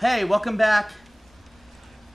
Hey, welcome back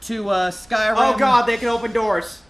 to uh, Skyrim. Oh god, they can open doors.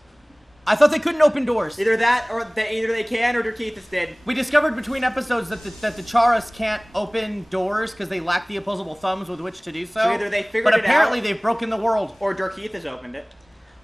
I thought they couldn't open doors. Either that, or they, either they can, or Derkeethus did. We discovered between episodes that the, that the Chaurus can't open doors because they lack the opposable thumbs with which to do so. So either they figured but it apparently out- they've broken the world. Or Derkeethus opened it.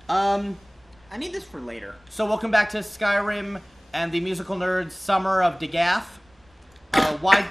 Um, I need this for later. so welcome back to Skyrim and the musical nerds Summer of Degath. Uh, why?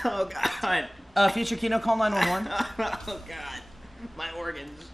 oh god. Uh, future Kino call 911. oh god. My organs.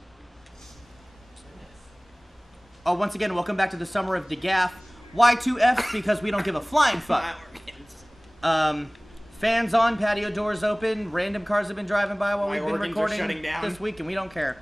Oh, once again, welcome back to the Summer of the gaff. Y2F because we don't give a flying fuck. My organs. Um, fans on, patio doors open, random cars have been driving by while My we've been organs are recording shutting down. this week, and we don't care.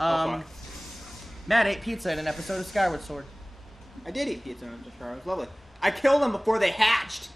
Oh, Um, fuck. Matt ate pizza in an episode of Skyward Sword. I did eat pizza in the. It was lovely. I killed them before they hatched.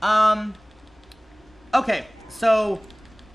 Um, okay, so,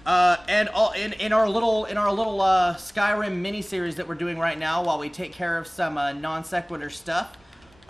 uh, and all in, in our little in our little uh, Skyrim mini series that we're doing right now, while we take care of some uh, non sequitur stuff.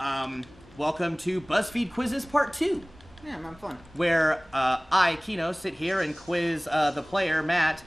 Um, welcome to BuzzFeed Quizzes Part Two. Yeah, I'm fun. where uh, I, Kino, sit here and quiz uh, the player, Matt,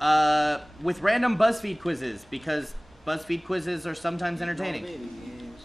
uh, with random BuzzFeed quizzes because BuzzFeed quizzes are sometimes entertaining. Oh, baby, yes.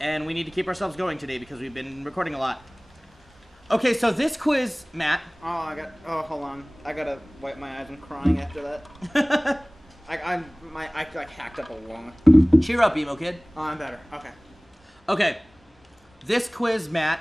And we need to keep ourselves going today because we've been recording a lot. Okay, so this quiz, Matt. Oh, I got. Oh, hold on. I gotta wipe my eyes. I'm crying after that. I, I'm my. I like hacked up a lung. Cheer up, emo kid. Oh, I'm better. Okay. Okay, this quiz, Matt.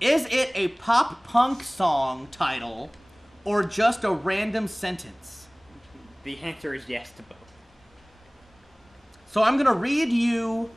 Is it a pop punk song title or just a random sentence? The answer is yes to both. So I'm gonna read you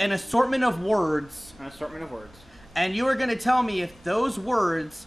an assortment of words, An assortment of words. And you are gonna tell me if those words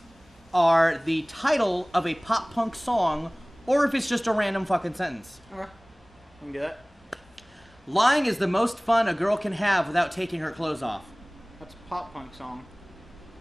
are the title of a pop punk song or if it's just a random fucking sentence. Okay. Can do that. Lying is the most fun a girl can have without taking her clothes off. That's a pop punk song.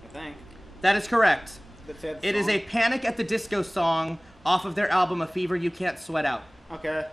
I think. That is correct. That's it. It is a Panic at the Disco song off of their album A Fever You Can't Sweat Out. Okay.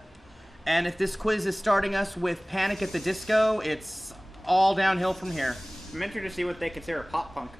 And if this quiz is starting us with Panic at the Disco, it's all downhill from here. I'm interested to see what they consider pop punk.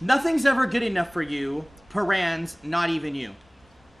Nothing's ever good enough for you, Parans, not even you.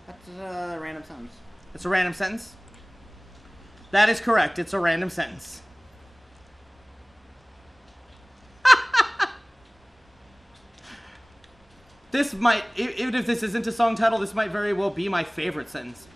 That's a random sentence. It's a random sentence? That is correct. It's a random sentence. this might, even if this isn't a song title, this might very well be my favorite sentence.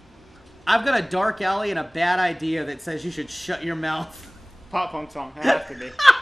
I've got a dark alley and a bad idea that says you should shut your mouth. Pop punk song. It has to be.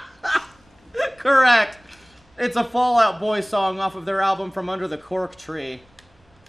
correct. It's a Fall Out Boy song off of their album From Under the Cork Tree.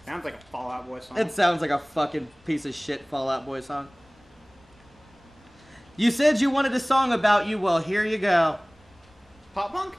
Sounds like a Fall Out Boy song. It sounds like a fucking piece of shit Fall Out Boy song. You said you wanted a song about you, well, here you go. pop punk.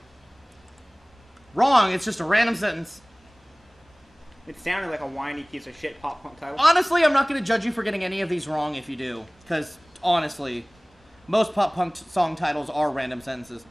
Wrong, it's just a random sentence. It sounded like a whiny piece of shit pop punk title. Honestly, I'm not going to judge you for getting any of these wrong if you do. Because, honestly, most pop punk song titles are random sentences.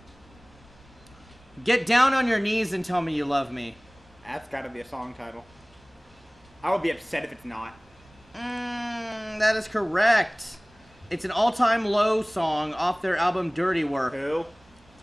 Get down on your knees and tell me you love me. That's got to be a song title. I would be upset if it's not. Mm, that is correct. It's an all time low song off their album Dirty Work. Who?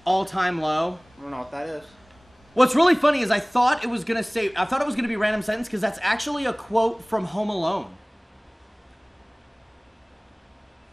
All time low. I don't know what that is. What's really funny is I thought it was gonna say I thought it was gonna be random sentence because that's actually a quote from Home Alone.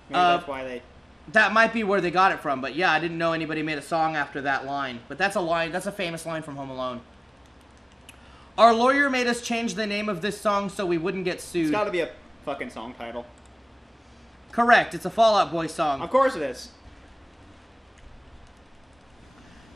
Maybe Uh, that's why they. That might be where they got it from, but yeah, I didn't know anybody made a song after that line. But that's a line that's a famous line from Home Alone. Our lawyer made us change the name of this song so we wouldn't get sued. It's got to be a fucking song title. Correct, it's a Fall Out Boy song. Of course it is.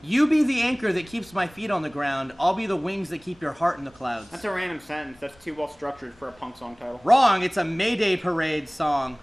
You be the anchor that keeps my feet on the ground. I'll be the wings that keep your heart in the clouds. That's a random sentence. That's too well structured for a punk song title. Wrong, it's a Mayday Parade song.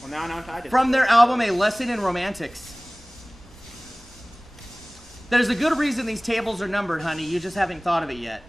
Well, now, now I. From their album A Lesson in Romantics. There's a good reason these tables are numbered, honey. You just haven't thought of it yet.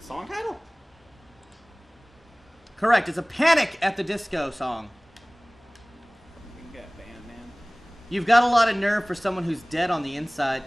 Song title? Correct. It's a Panic at the Disco song. Gut band, man. You've got a lot of nerve for someone who's dead on the inside.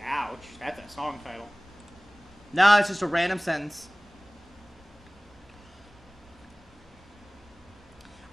Ouch. That's a song title. No, it's just a random sentence.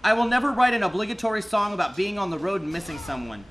I will never write an obligatory song about being on the road and missing someone.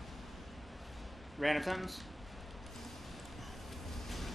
Random sentence.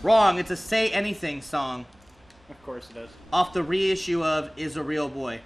Wrong. It's a Say Anything song Of course it does. off the reissue of Is a Real Boy.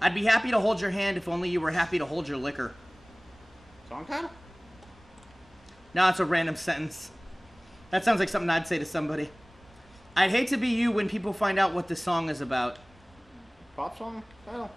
I'd be happy to hold your hand if only you were happy to hold your liquor. Song title? No, it's a random sentence. That sounds like something I'd say to somebody. I'd hate to be you when people find out what this song is about. Pop song title?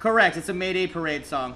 Correct, it's a Mayday Parade song.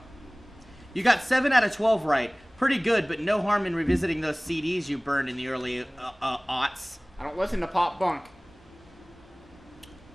You got 7 out of 12 right. Pretty good, but no harm in revisiting those CDs you burned in the early uh, uh, aughts. I don't listen to pop punk.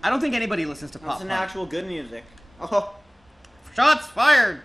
I don't think anybody listens to pop Listen to punk. actual good music. Oh, Shots fired!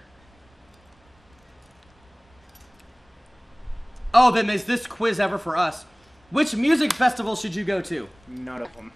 Oh, then is this quiz ever for us? Which music festival should you go to? none of them.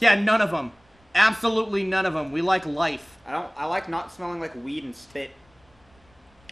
Yeah, none of them. Absolutely none of them. We like life. I don't. I like not smelling like weed and spit.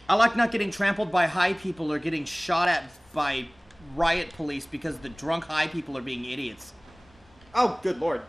I like not getting trampled by high people or getting shot at by riot police because the drunk high people are being idiots. Oh, good lord.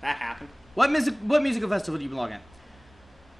That happened. What music what musical festival do you belong at?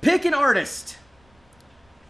Pick an artist.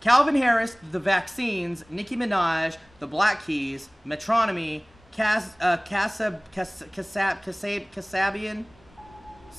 Calvin Harris, The Vaccines, Nicki Minaj, The Black Keys, Metronomy, Cas uh Casab Cas Casab Casab Kasabian,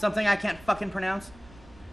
something I can't fucking pronounce.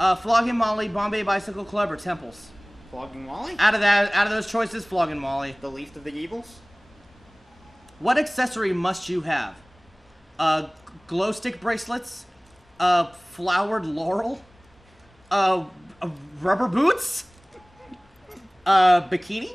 Uh, Flogging Molly, Bombay Bicycle Club, or Temples. Flogging Molly. Out of that, out of those choices, Flogging Molly. The least of the evils? What accessory must you have? Uh, glow stick bracelets, uh, flowered laurel, uh, uh, rubber boots, uh, bikini,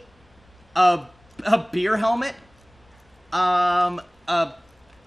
uh, a beer helmet, um, a,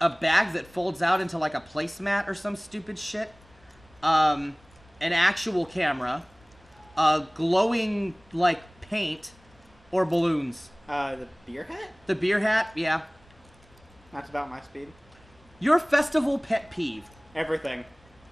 a bag that folds out into like a placemat or some stupid shit, um, an actual camera, uh, glowing like paint, or balloons. Uh, the beer hat? The beer hat, yeah. That's about my speed. Your festival pet peeve. Everything.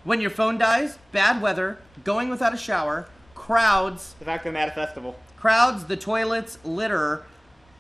When your phone dies, bad weather, going without a shower, crowds, The fact that I'm at a festival. crowds, the toilets, litter,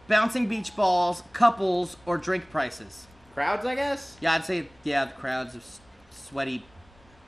bouncing beach balls, couples, or drink prices. Crowds, I guess? Yeah, I'd say, yeah, the crowds of s- sweaty,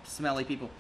smelly people.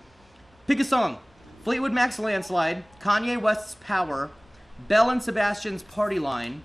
Pick a song Fleetwood Mac's Landslide, Kanye West's Power, Belle and Sebastian's Party Line,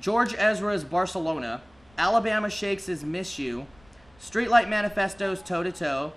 George Ezra's Barcelona, Alabama Shakes' Miss You, Streetlight Manifesto's Toe to Toe,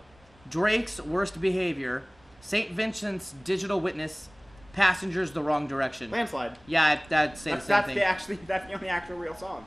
Drake's Worst Behavior, St. Vincent's Digital Witness, Passengers the Wrong Direction. Landslide. Yeah, I'd, I'd say That's, the same that's thing. the actually that's the only actual real song.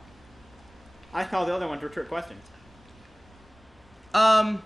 I call the other ones were trick questions. Um,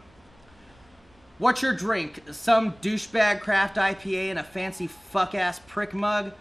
what's your drink? Some douchebag craft IPA in a fancy fuck ass prick mug.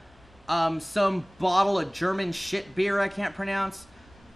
Um, some bottle of German shit beer I can't pronounce.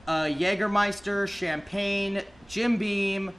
Uh, Jägermeister, champagne, Jim Beam,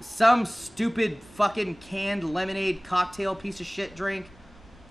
some stupid fucking canned lemonade cocktail piece of shit drink.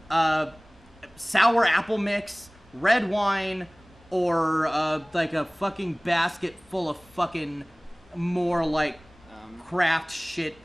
Uh, sour apple mix, red wine, or uh, like a fucking basket full of fucking more like Um, craft shit,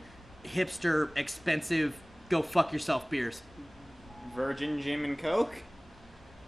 hipster, expensive, go fuck yourself beers. Virgin Jim and Coke.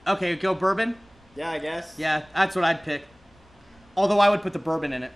Okay, go bourbon. Yeah, I guess. Yeah, that's what I'd pick. Although I would put the bourbon in it.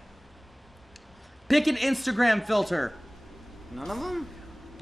Pick an Instagram filter. None of them.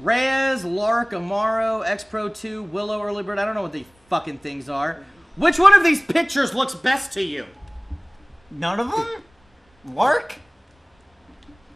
Reyes, Lark, Amaro, X Pro 2, Willow, Early Bird. I don't know what these fucking things are. Which one of these pictures looks best to you? None of them. Lark.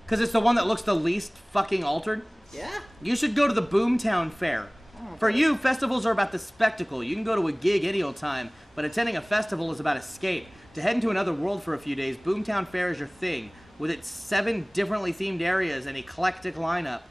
Because it's the one that looks the least fucking altered. Yeah. You should go to the Boomtown Fair. Oh. For you, festivals are about the spectacle. You can go to a gig any old time, but attending a festival is about escape. To head into another world for a few days, Boomtown Fair is your thing, with its seven differently themed areas and eclectic lineup.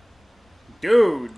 Dude.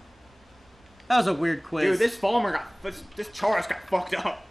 That was a weird quiz. Dude, this Falmer got this, this Chaurus got fucked up.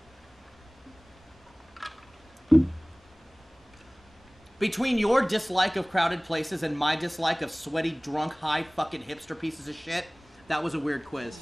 Between your dislike of crowded places and my dislike of sweaty, drunk, high fucking hipster pieces of shit, that was a weird quiz.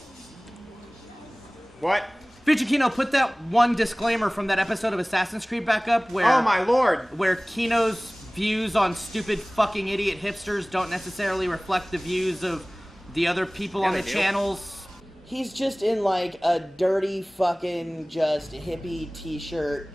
What? Future Kino, put that one disclaimer from that episode of Assassin's Creed back up where Oh my lord. where Kino's views on stupid fucking idiot hipsters don't necessarily reflect the views of the other people Yeah, on the do. channels. He's just in like a dirty fucking just hippie t-shirt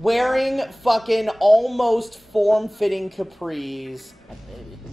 wearing fucking almost form-fitting capris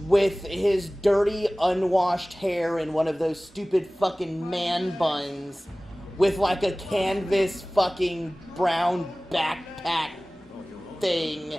with his dirty unwashed hair in one of those stupid fucking oh, man buns with like a canvas fucking brown backpack thing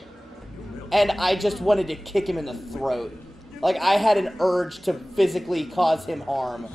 and I just wanted to kick him in the throat. Like I had an urge to physically cause him harm.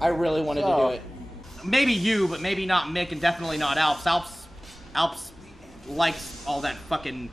I really wanted to do it. Maybe you, but maybe not Mick, and definitely not Alps. Alps, Alps likes all that fucking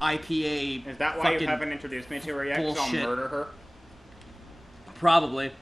IPA. Is that why you haven't introduced me to her yet? 'Cause I'll murder her. Probably.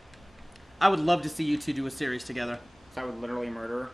I would love to see you two do a series together. So I would literally murder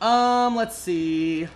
her. Um, let's see.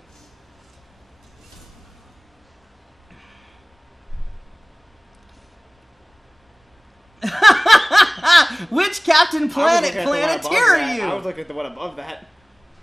Which Captain Planet I was looking the one above Planeteer are that. you? I was looking at the one above that.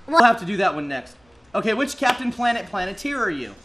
We'll have to do that one next. Okay, which Captain Planet Planeteer are you?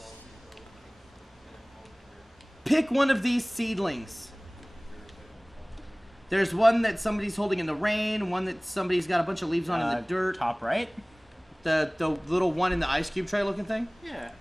Pick one of these seedlings. There's one that somebody's holding in the rain, one that somebody's got a bunch of leaves on in Uh, the dirt. Top right. The the little one in the ice cube tray looking thing. Yeah.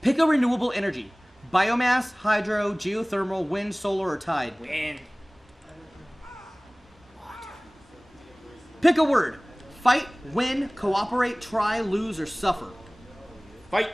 Pick a renewable energy. Biomass, hydro, geothermal, wind, solar, or tide. Win. Pick a word. Fight, win, cooperate, try, lose, or suffer. Fight.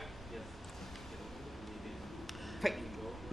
Fight.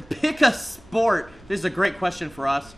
Pick a sport. This is a great question for us.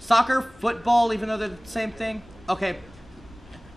Soccer, football, even though they're the same thing. Okay.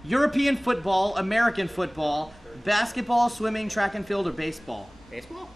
European football, American football, basketball, swimming, track and field, or baseball. Baseball?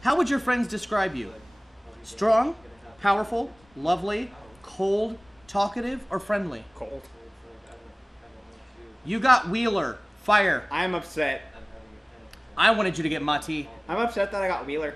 How would your friends describe you? Strong, powerful, lovely, cold, talkative, or friendly? Cold. You got Wheeler. Fire. I'm upset. I wanted you to get Ma-Ti. I'm upset that I got Wheeler.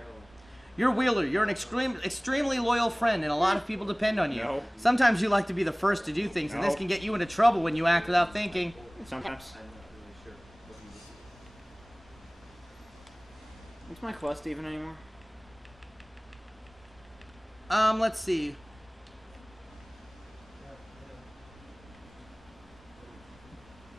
You're Wheeler. You're an extreme, extremely loyal friend, and a lot of people depend on you. No. Sometimes you like to be the first to do things, and this can get you into trouble when you act without thinking. Sometimes. What's my quest even anymore? Um, let's see.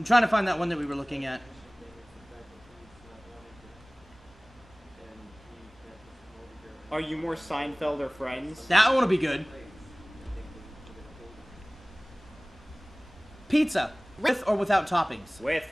I'm trying to find that one that we were looking at. Are you more Seinfeld or Friends? That one will be good. Pizza, with or without toppings. With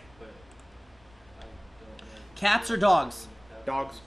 Cats or dogs. dogs.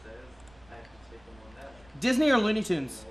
Disney or Looney Tunes.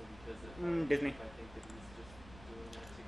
Mm, Disney.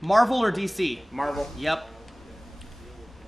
Marvel or DC. Marvel. Yep.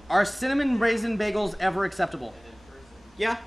Are cinnamon raisin bagels ever acceptable? Yeah.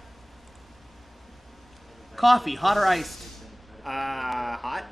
Coffee, hot or iced? Uh, hot.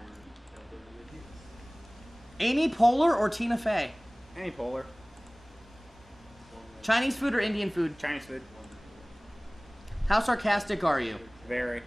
Amy Poehler or Tina Fey? Amy Poehler. Chinese food or Indian food? Chinese food. How sarcastic are you? Very.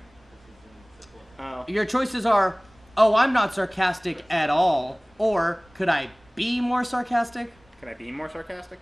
Oh. Your choices are, oh, I'm not sarcastic at all, or could I be more sarcastic? Could I be more sarcastic?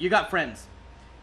You got friends.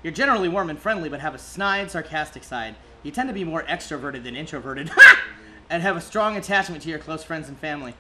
You're generally warm and friendly, but have a snide, sarcastic side. You tend to be more extroverted than introverted, and have a strong attachment to your close friends and family.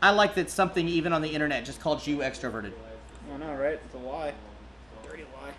I like that something even on the internet just called you extroverted. I know, right? It's a lie. Dirty lie.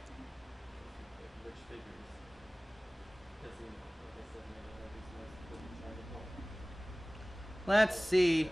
Let's see.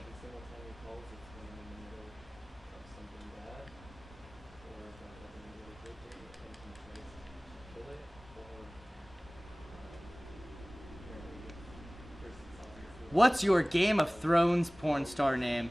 What's your Game of Thrones porn star name?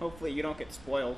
Hopefully you don't get spoiled.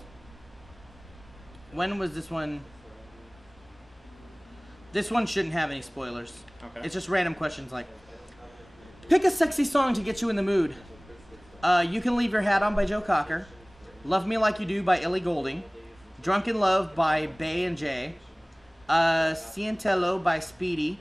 When was this one? This one shouldn't have any spoilers. Okay. It's just random questions like Pick a sexy song to get you in the mood. Uh, you Can Leave Your Hat On by Joe Cocker. Love Me Like You Do by Ellie Goulding. Drunk in Love by Bay and Jay. Uh, Sientelo by Speedy.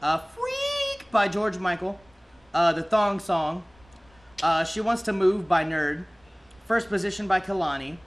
Uh, Freak by George Michael. Uh, the Thong Song. Uh, she Wants to Move by Nerd. First Position by Kalani.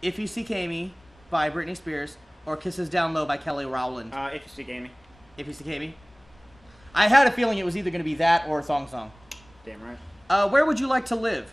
If U Seek Amy by Britney Spears. Or Kisses Down Low by Kelly Rowland. Uh, if you see gaming. If U Seek Amy. I had a feeling it was either going to be that or Thong Song. Damn right. Uh, where would you like to live?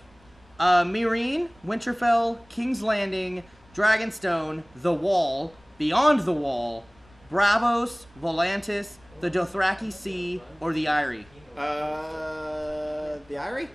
Uh, Meereen, Winterfell, King's Landing, Dragonstone, The Wall, Beyond the Wall, Braavos, Volantis, the Dothraki Sea, or the Eyrie? Uh, the Eyrie?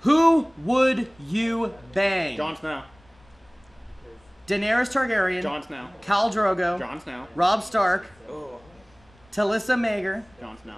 Who would you bang? Jon Snow. Daenerys Targaryen, Jon Snow. Khal Drogo, Jon Snow. Robb Stark, Oh. Talisa Maegyr, Jon Snow.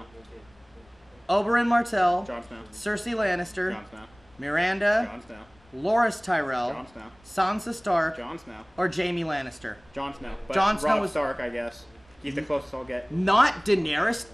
Oberyn Martell, Jon Snow. Cersei Lannister, Jon Snow. Miranda, Jon Snow. Loras Tyrell, Jon Snow. Sansa Stark, Jon Snow. or Jaime Lannister? Jon Snow. But Jon Snow Rob was- Stark, I guess. He's the closest I'll get. Not Daenerys.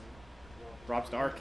Robb Stark.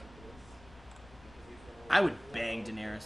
I would bang Daenerys.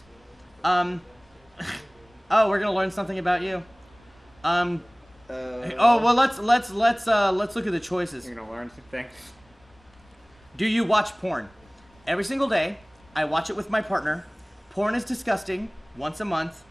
Um. oh, we're gonna learn something about you. Um. Uh, Oh well, let's let's let's uh let's look at the choices. You're gonna learn some things. Do you watch porn? Every single day, I watch it with my partner. Porn is disgusting. Once a month,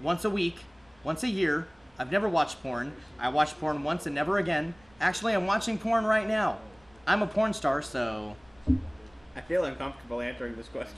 once a week, once a year. I've never watched porn. I watch porn once and never again. Actually, I'm watching porn right now. I'm a porn star, so I feel uncomfortable answering this question.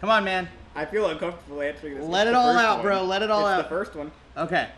come on, man. I feel uncomfortable answering this. Let It's it all out, one. bro. Let it all it's out. the first one. Okay.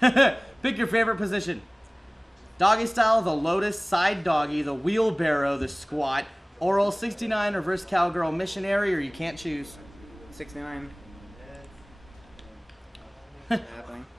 Pick your favorite position. Doggy style, the lotus, side doggy, the wheelbarrow, the squat, oral 69, reverse cowgirl missionary, or you can't choose. 69.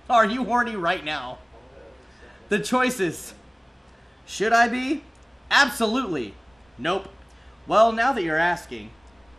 Are you horny right now? The choices. Should I be? Absolutely. Nope. Well, now that you're asking,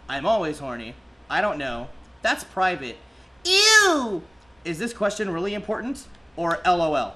I'm always horny. I don't know. That's private. Ew! Is this question really important? Or LOL?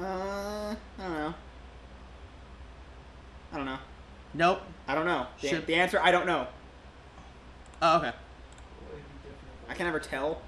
Uh, I don't know. I don't know. Nope. I don't know. The, Should- the answer, I don't know. Oh, okay. I can never tell.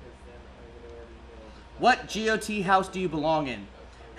What GOT house do you belong in?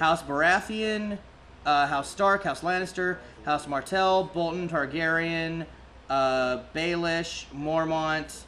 House Baratheon, uh, House Stark, House Lannister, House Martell, Bolton, Targaryen, uh, Baelish, Mormont,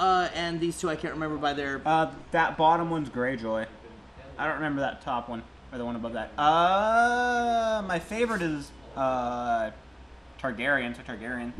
uh, and these two I can't remember by their. Uh, that bottom one's Greyjoy. I don't remember that top one or the one above that. Uh, my favorite is uh, Targaryen. So Targaryen.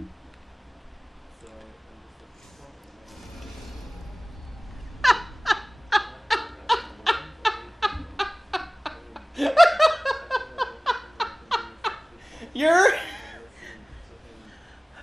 You're.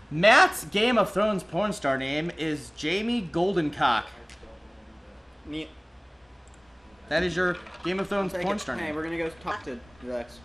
Matt's Game of Thrones porn star name is Jamie Goldencock. Neat. That is your Game of Thrones porn star Hey, name. we're gonna go talk to Rex.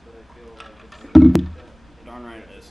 Darn right it is.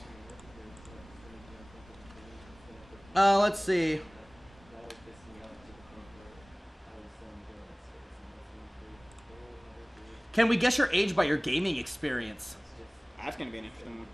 Uh, let's see. Can we guess your age by your gaming experience? That's gonna be an interesting one.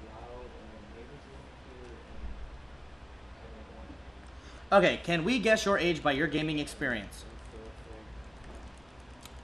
Okay, can we guess your age by your gaming experience?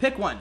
Pick one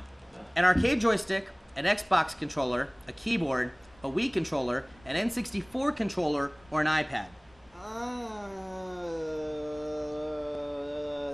an arcade joystick, an Xbox controller, a keyboard, a Wii controller, an N64 controller, or an iPad. Uh,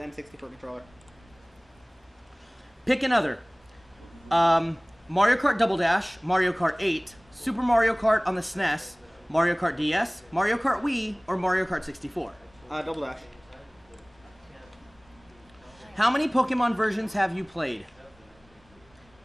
N64 controller. Pick another. Um, Mario Kart Double Dash, Mario Kart 8, Super Mario Kart on the SNES, Mario Kart DS, Mario Kart Wii, or Mario Kart 64. Uh, double dash. How many Pokemon versions have you played?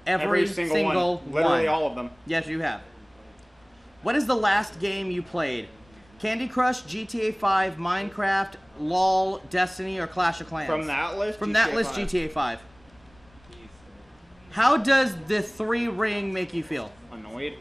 Every, single, one. Literally all of them. Yes, you have. What is the last game you played? Candy Crush, GTA 5, Minecraft, LOL, Destiny, or Clash of Clans? From that list. From GTA that list, 5. GTA 5. How does the three ring make you feel? Annoyed.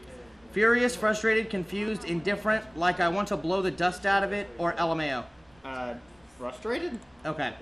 Furious, frustrated, confused, indifferent, like I want to blow the dust out of it, or LMAO? Uh, frustrated. Okay.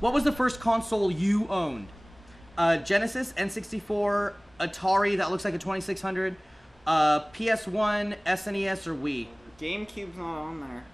What was the first console you owned? Uh, Genesis, N64, Atari that looks like a 2600, uh, PS1, SNES, or Wii? GameCube's not on there.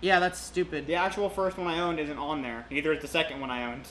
Yeah, that's stupid. The actual first one I owned isn't on there. Neither is the second one I owned.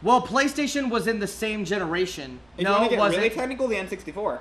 Well, PlayStation was in the same generation. If you no, want to it get wasn't. really technical, the N64.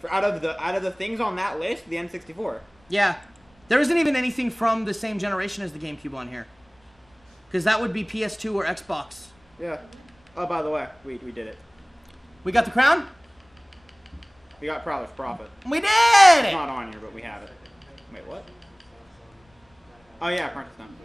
For out of the out of the things on that list, the N64. yeah. There isn't even anything from the same generation as the GameCube on here. Because that would be PS2 or Xbox. Yeah. Oh, by the way, we we did it. We got the crown? We got Prowler's Profit. We did It's it! not on here, but we have it. Wait, what? Oh yeah, Apprentice Stone.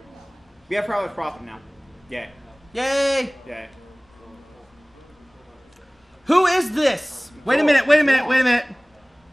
We have Prowler's Profit now. Yay. Yay! Yay. Who is this? Wait a minute, wait a minute, wait a minute.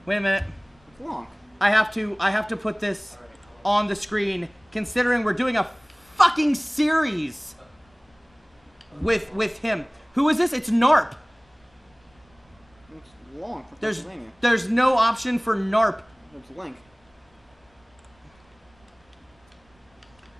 Wait a minute. It's long. I have to I have to put this on the screen considering we're doing a fucking series with with him. Who is this? It's Narp. It's long. There's Pennsylvania. there's no option for Narp. It's Link.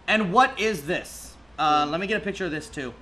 And what is this? Uh, let me get a picture of this too.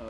Uh,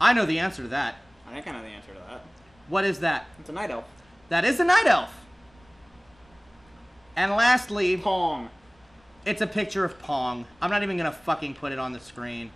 I know the answer to that. I think I know the answer to that. What is that? It's a night elf. That is a night elf. And lastly, Pong. It's a picture of Pong. I'm not even gonna fucking put it on the screen.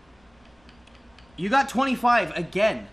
You got 25 again.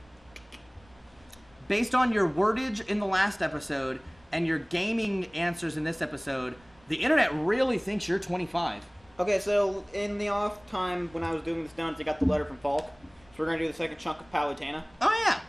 Based on your wordage in the last episode and your gaming answers in this episode, the internet really thinks you're 25. Okay, so in the off time when I was doing this donuts, I got the letter from Falk. So we're gonna do the second chunk of Palutena. Oh yeah.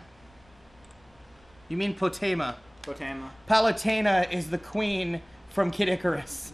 You mean Potema? Potama. Palutena is the queen from Kid Icarus.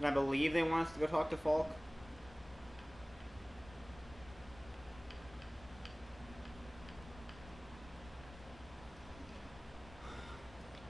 And I believe they want us to go talk to Falk.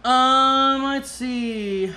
Um, let's see.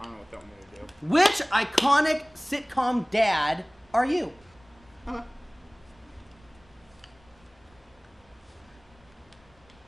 I don't know what me do. Which iconic sitcom dad are you? Okay.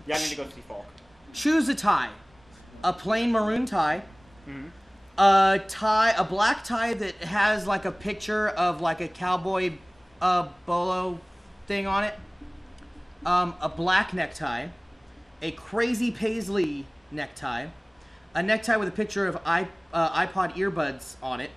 Yeah, I need to go see Falk. Choose a tie. A plain maroon tie. Mm-hmm. A tie, a black tie that has like a picture of like a cowboy uh, bolo thing on it. Um, a black necktie. A crazy paisley necktie. A necktie with a picture of i uh, iPod earbuds on it.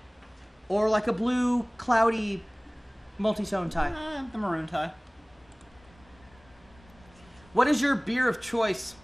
Or like a blue cloudy multi-tone tie. Uh, the maroon tie. What is your beer of choice?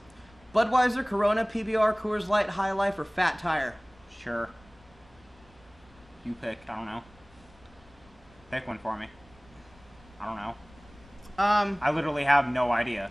Budweiser, Corona, PBR, Coors Light, High Life, or Fat Tire? Sure. You pick. I don't know. Pick one for me. I don't know. Um, I literally have no idea.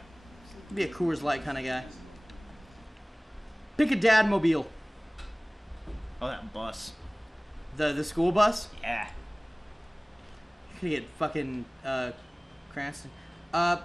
be a Coors Light kind of guy. Pick a dad mobile. Oh, that bus. The the school bus. Yeah. You could get fucking uh, Cranston. Uh,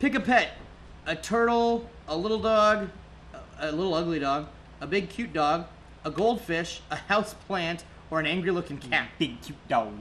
pick a pet. A turtle, a little dog, a, little ugly dog, a big cute dog, a goldfish, a house plant, or an angry looking cat. Mm. Big cute dog.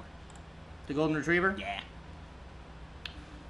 The golden retriever. Yeah.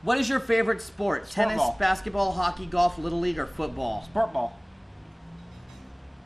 What is your favorite sport? Sport Tennis, ball. basketball, hockey, golf, little league, or football? Sport ball.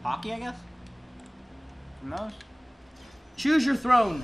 Hockey, I guess? From those? Choose your throne.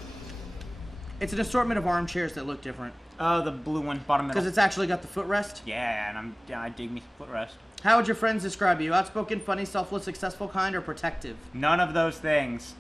It's an assortment of armchairs that look different Oh, the blue one, bottom middle. because it's actually got the footrest. Yeah, and I'm I dig me footrest. How would your friends describe you? Outspoken, funny, selfless, successful, kind, or protective? None of those things.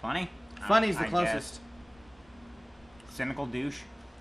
Funny? Funny's the I closest. guess. Cynical douche.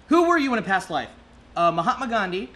Who were you in a past life? Uh, Mahatma Gandhi,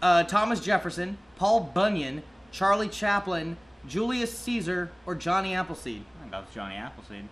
uh, Thomas Jefferson, Paul Bunyan, Charlie Chaplin, Julius Caesar, or Johnny Appleseed? I think that was Johnny Appleseed.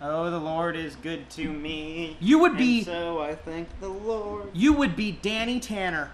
Oh, the Lord is good to me. You would be- So I thank the Lord You would be Danny Tanner.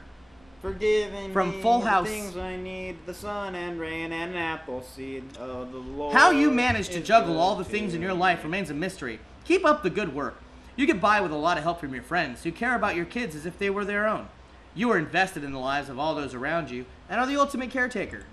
For giving From me Full the House. things I need: the sun and rain and an apple seed. Oh, the Lord. How you manage to juggle all the things in your life remains a mystery. Keep up the good work. You get by with a lot of help from your friends who care about your kids as if they were their own. You are invested in the lives of all those around you and are the ultimate caretaker.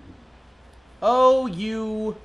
Oh, you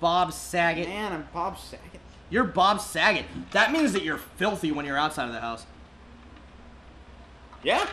Bob Saget. Man, I'm Bob Saget. You're Bob Saget. That means that you're filthy when you're outside of the house. Yeah.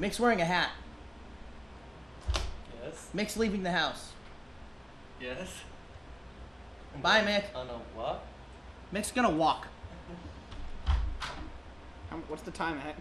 Mick's wearing a hat. Yes. Mick's leaving the house. Yes. Bye, Mick. On a what? Mick's gonna walk. How- What's the time at?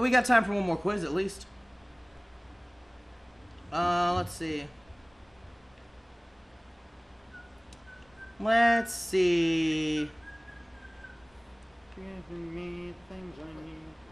We got time for one more quiz at least. Uh, let's see. Let's see. Giving me things I need.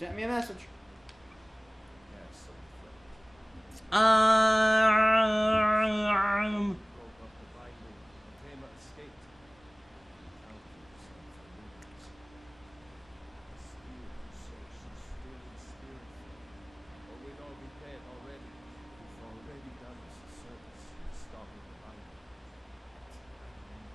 Sent me a message. Uh,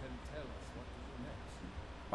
can tell us what to do next.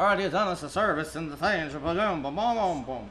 Already done us a service and the things boom boom boom boom boom.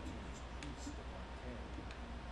East of Arcane.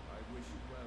I wish you well,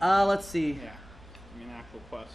friend. Uh, let's see. Yeah. I mean, actual quest.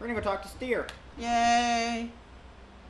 We're gonna go talk to Steer. Yay!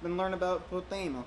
Then learn about Potema.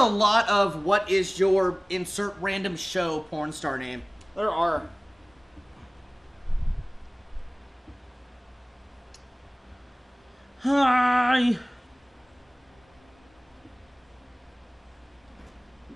A lot of what is your insert random show porn star name. There are. Hi.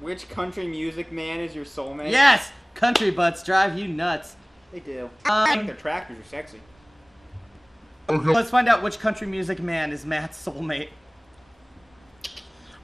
Which country music man is your soulmate? Yes, country butts drive you nuts. They do. I think Um, their tractors are sexy. let's find out which country music man is Matt's soulmate.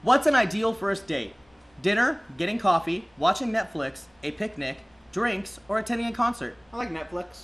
What's an ideal first date? Dinner, getting coffee, watching Netflix, a picnic, drinks, or attending a concert. I like Netflix.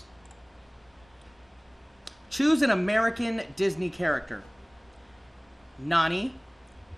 Choose an American Disney character. Nani,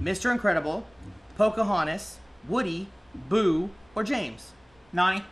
Mr. Incredible, Pocahontas, Woody, Boo, or James. Nani.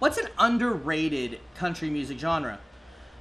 What's an underrated country music genre?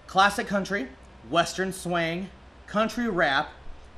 Classic country, western swing, country rap,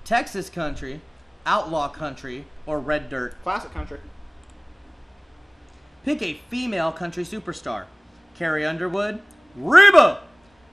Texas country, outlaw country, or red dirt. Classic country. Pick a female country superstar. Carrie Underwood, Reba,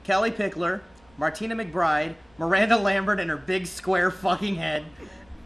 Kellie Pickler, Martina McBride, Miranda Lambert and her big square fucking head,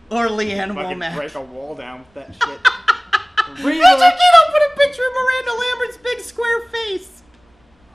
or Lee Ann Womack. break a wall down with that shit. How'd you Reba. get up with a picture of Miranda Lambert's big square face?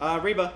Uh, Reba.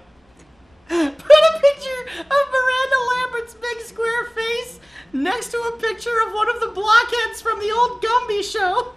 Put a picture of Miranda Lambert's big square face next to a picture of one of the blockheads from the old Gumby show.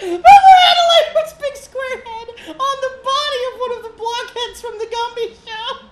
Miranda Lambert's big square head on the body of one of the blockheads from the Gumby show.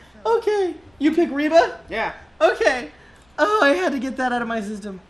Okay, you pick Reba? Yeah. Okay. Oh, I had to get that out of my system.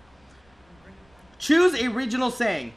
Choose a regional saying.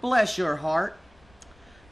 Bless your heart.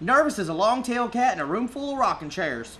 Nervous as a long-tailed cat in a room full of rocking chairs.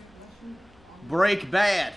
Break bad.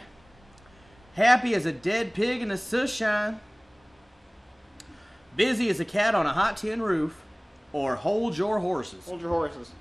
Happy as a dead pig in the sunshine. Busy as a cat on a hot tin roof. Or hold your horses. Hold your horses.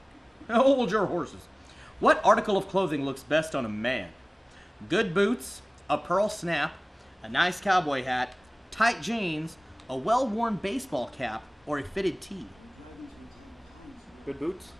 Hold your horses. What article of clothing looks best on a man? Good boots, a pearl snap, a nice cowboy hat, tight jeans, a well worn baseball cap, or a fitted tee? Good boots.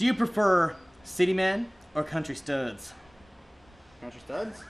Do you prefer city men or country studs? Country studs.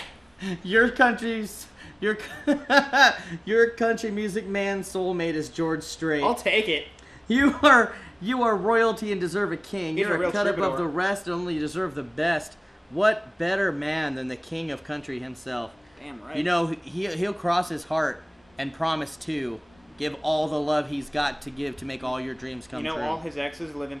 Your country's your your country music man soulmate is George Strait. I'll take it. You are you are royalty and deserve a king. He's You're a cut troubadour. the rest and only deserve the best. What better man than the king of country himself? Damn right. You know he he'll cross his heart and promise to give all the love he's got to give to make all your dreams come true. You know true. all his exes live in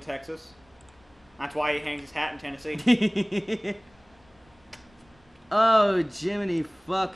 Texas. That's why he hangs his hat in Tennessee. oh, Jiminy fuck.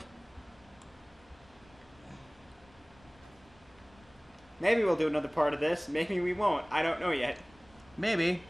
Maybe we'll do another part of this. Maybe we won't. I don't know yet. Maybe.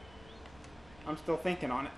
I'm still thinking on it.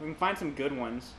We can find some good ones.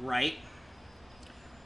Right.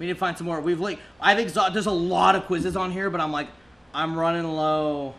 We need to find some more. We've like I've exhausted. There's a lot of quizzes on here, but I'm like, I'm running low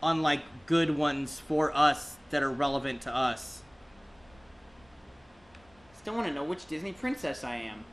on like good ones for us that are relevant to us. Still want to know which Disney princess I am.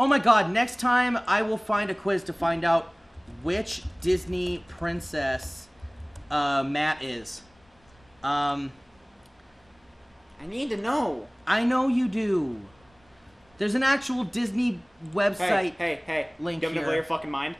Oh my god! Next time I will find a quiz to find out which Disney princess uh, Matt is. Um, I need to know. I know you do. There's an actual Disney website. hey, hey. hey. link you want me to blow your fucking mind?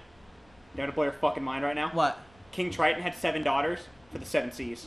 You want to blow your fucking mind right now? What? King Triton had seven daughters for the seven seas.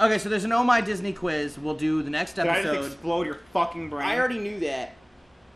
Okay, so there's an Oh My Disney quiz. We'll do the next Did I just episode. explode your fucking brain? I already knew that.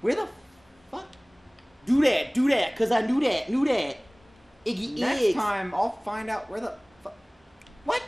Where the fuck? Do that, do that, cause I knew that, knew that. Iggy Next Iggs. time, I'll find out where the. Fu- What?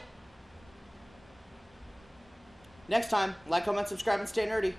Next time, like, comment, subscribe, and stay nerdy.